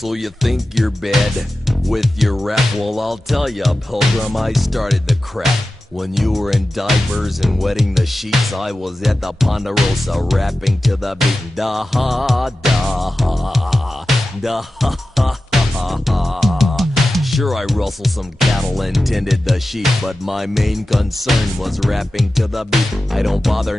So you think you're bad with your rap? Well, I'll tell ya, Pilgrim, I started the crap. When you were in diapers and wetting the sheets, I was at the Ponderosa rapping to the beat. Da ha, da ha, da ha ha ha ha. Sure, I rustled some cattle and tended the sheep, but my main concern was rapping to the beat. I don't bother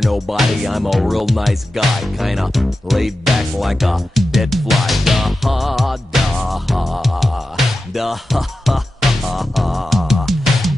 nobody, I'm a real nice guy, kinda laid back like a dead fly. Da ha, da ha, da ha ha ha ha,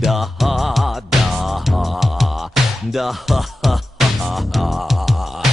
da ha, da ha, da ha ha ha ha.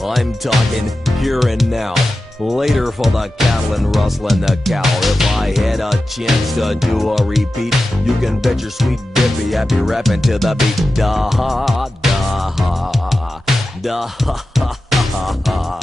I'm talking here and now. Later for the cattle and rustling the cow. If I had a chance to do a repeat, you can bet your sweet dippy I'd be rapping to the beat. Da ha, da ha, da ha ha ha ha.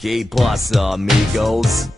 Que pasa, amigos?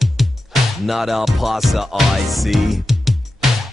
Not a pasa I see.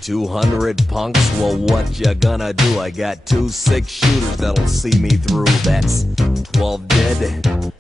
200 punks, well, what you gonna do? I got two six shooters that'll see me through. That's 12 dead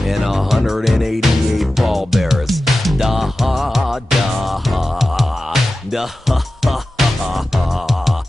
and 188 pallbearers. Da ha, da ha, da ha ha ha ha.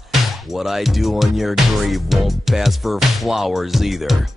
What I do on your grave won't pass for flowers either.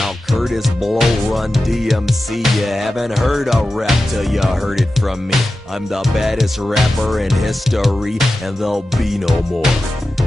Now Kurtis Blow Run DMC, you haven't heard a rap till you heard it from me. I'm the baddest rapper in history, and there'll be no more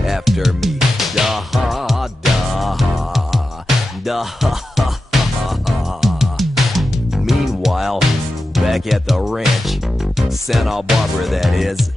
after me. Da ha, da ha, da ha ha ha ha. Meanwhile, back at the ranch, Santa Barbara that is,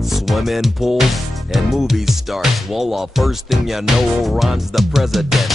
swimming pools and movie stars. Well, the first thing you know, Ron's the president.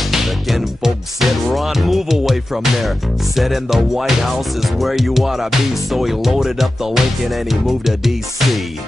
Kin folks said, Ron, move away from there. Said in the White House is where you oughta be. So he loaded up the Lincoln and he moved to D.C.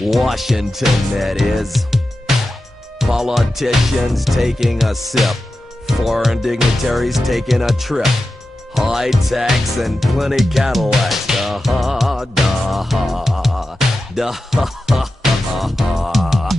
Washington, that is. Politicians taking a sip. Foreign dignitaries taking a trip. High tax and plenty Cadillacs. Da ha, da ha, da ha ha ha ha,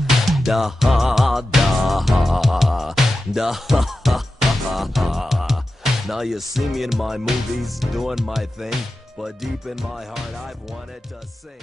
da ha, da ha, da ha ha ha ha. Now you see me in my movies doing my thing, but deep in my heart I've wanted to sing.